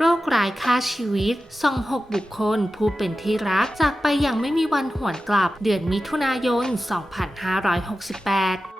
โรคร้ายฆ่าชีวิต 26 บุคคล ผู้เป็นที่รักจากไปอย่างไม่มีวันหวนกลับ เดือนมิถุนายน 2568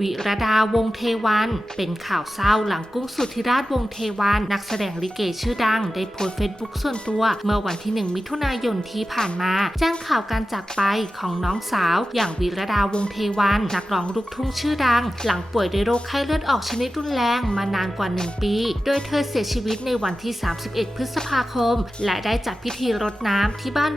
วิรดาวงเทวัน เป็นข่าวเศร้าหลังกุ้งสุธิราชวงเทวัน นักแสดงลิเกชื่อดัง ได้โพสเฟซบุ๊กส่วนตัว เมื่อวันที่ 1 มิถุนายนที่ผ่านมา แจ้งข่าวการจากไปของน้องสาว อย่างวิรดาวงเทวัน นักร้องลูกทุ่งชื่อดัง หลังป่วยด้วยโรคไข้เลือดออกชนิดรุนแรงมานานกว่า 1 ปี โดยเธอเสียชีวิตในวันที่ 31 พฤษภาคม และได้จัดพิธีรดน้ำที่บ้าน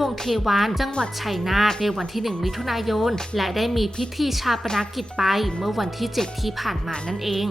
วงเทวัน จังหวัดชัยนาทในวันที่ 1 มิถุนายน และได้มีพิธีชาปนกิจไปเมื่อวันันที่ 7 ที่ผ่านมานั่นเอง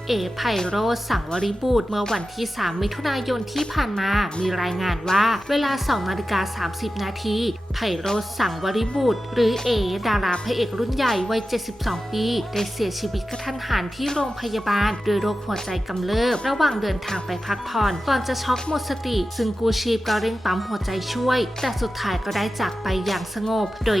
เอไพโรธสังวริบูตรเมื่อวันที่ 3 มิถุนายนที่ผ่านมา มีรายงานว่า เวลา2นาฬิกา30 นาทีไพโรธสังวริบูตรหรือเอ ดาราพระเอกรุ่นใหญ่วัย 72 ปี ได้เสียชีวิตกระทันหันที่โรงพยาบาลด้วยโรคหัวใจกำเริบ ระหว่างเดินทางไปพักผ่อน ก่อนจะช็อกหมดสติ ซึ่งกูชีพก็เร่งปั๊มหัวใจช่วย แต่สุดท้ายก็ได้จากไปอย่างสงบ โดย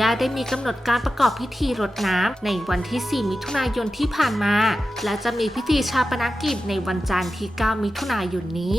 ญาติได้มีกำหนดการประกอบพิธีรดน้ำในวันที่ 4 มิถุนายนที่ผ่านมา และจะมีพิธีชาปนกิจในวันจันทร์ที่ 9 มิถุนายนนี้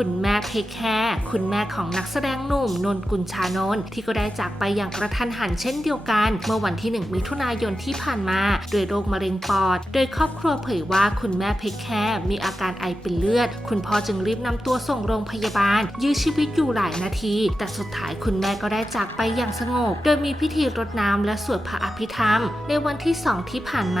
คุณแม่เทคแคร์คุณแม่ของนักแสดงหนุ่มนนกุลชานนท์ที่ก็ได้จากไปอย่างกระทันหันเช่นเดียวกัน เมื่อวันที่ 1 มิถุนายนที่ผ่านมาด้วยโรคมะเร็งปอด โดยครอบครัวเผยว่าคุณแม่เพคแคร์มีอาการไอเป็นเลือด คุณพ่อจึงรีบนำตัวส่งโรงพยาบาล ยื้อชีวิตอยู่หลายนาที แต่สุดท้ายคุณแม่ก็ได้จากไปอย่างสงบ โดยมีพิธีรดน้ำและสวดพระอภิธรรม ในวันที่ 2 ที่ผ่านม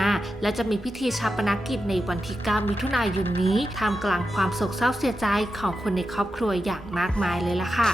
า และจะมีพิธีชาปนกิจในวันที่ 9 มิถุนายนนี้ท่ามกลางความโศกเศร้าเสียใจของคนในครอบครัวอย่างมากมายเลยล่ะค่ะ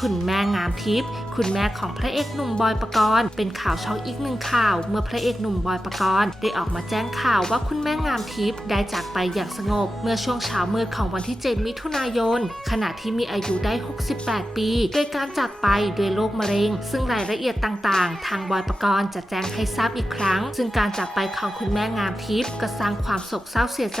คุณแม่งามทิพย์คุณแม่ของพระเอกหนุ่มบอยปกรณ์เป็นข่าวช็อกอีกหนึ่งข่าว เมื่อพระเอกหนุ่มบอยปกรณ์ได้ออกมาแจ้งข่าวว่าคุณแม่งามทิพย์ได้จากไปอย่างสงบ เมื่อช่วงเช้ามืดของวันที่ 7 มิถุนายน ขณะที่มีอายุได้ 68 ปี โดยการจากไปด้วยโรคมะเร็ง ซึ่งรายละเอียดต่างๆ ทางบอยปกรณ์จะแจ้งให้ทราบอีกครั้ง ซึ่งการจากไปของคุณแม่งามทิพย์ก็สร้างความโศกเศร้าเสียใ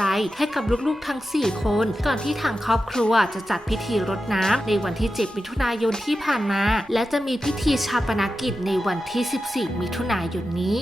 จ ให้กับลูกๆทั้ง 4 คน ก่อนที่ทางครอบครัวจะจัดพิธีรดน้ำในวันที่ 7 มิถุนายนที่ผ่านมา และจะมีพิธีชาปนกิจในวันที่ 14 มิถุนายนนี้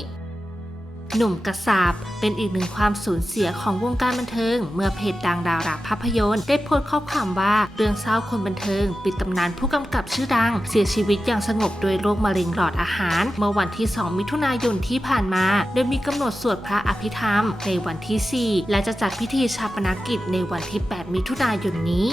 หนุ่มกระสาบเป็นอีกหนึ่งความสูญเสียของวงการบันเทิง เมื่อเพจดังดาราภาพยนตร์ได้โพสต์ข้อความว่าเรื่องเศร้าคนบันเทิง ปิดตำนานผู้กำกับชื่อดัง เสียชีวิตอย่างสงบโดยโรคมะเร็งหลอดอาหาร เมื่อวันที่ 2 มิถุนายนที่ผ่านมา โดยมีกำหนดสวดพระอภิธรรม ในวันที่ 4 และจะจัดพิธีชาปนกิจในวันที่ 8 มิถุนายนนี้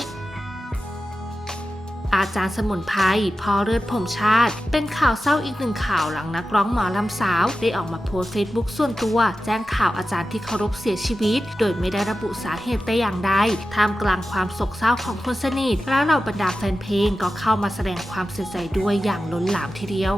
อาจารย์สมุนไพรพอเลือดผมชาติ เป็นข่าวเศร้าอีกหนึ่งข่าวหลังนักร้องหมอลำสาว ได้ออกมาโพสต์เฟซบุ๊กส่วนตัว แจ้งข่าวอาจารย์ที่เคารพเสียชีวิต โดยไม่ได้ระบุสาเหตุแต่อย่างใดท่ามกลางความโศกเศร้าของคนสนิทและเหล่าบรรดาแฟนเพลงก็เข้ามาแสดงความเสียใจด้วยอย่างล้นหลามทีเดียว